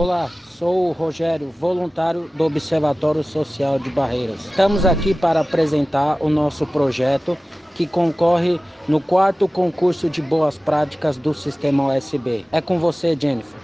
Olá, sou o Rogério, voluntário do Observatório Social de Barreiras. Estamos aqui para apresentar o nosso projeto que concorre no quarto concurso de boas práticas do Sistema USB. É com você, Jennifer.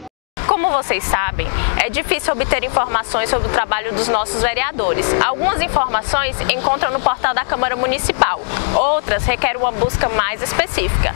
Como vocês sabem, é difícil obter informações sobre o trabalho dos nossos vereadores. Algumas informações encontram no portal da Câmara Municipal, outras requerem uma busca mais específica.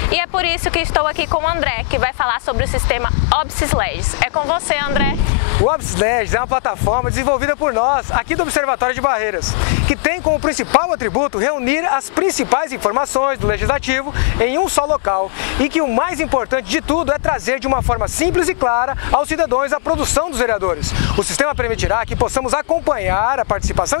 Por isso que estou aqui com o André, que vai falar sobre o sistema OBSIS É com você, André. O OBSIS é uma plataforma desenvolvida por nós, aqui do Observatório de Barreiras, que tem como principal atributo reunir as principais informações do Legislativo em um só local e que o mais importante de tudo é trazer de uma forma simples e clara aos cidadãos a produção dos vereadores. O sistema permitirá que possamos acompanhar a participação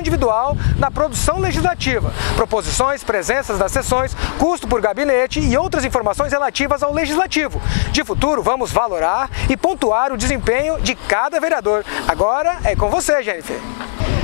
individual na produção legislativa, proposições, presenças das sessões, custo por gabinete e outras informações relativas ao legislativo. De futuro, vamos valorar e pontuar o desempenho de cada vereador. Agora é com você, Jennifer.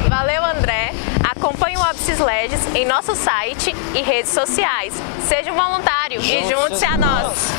Valeu, André. Acompanhe o Opsis Legis em nosso site e redes sociais. Seja um voluntário e junte-se a nós.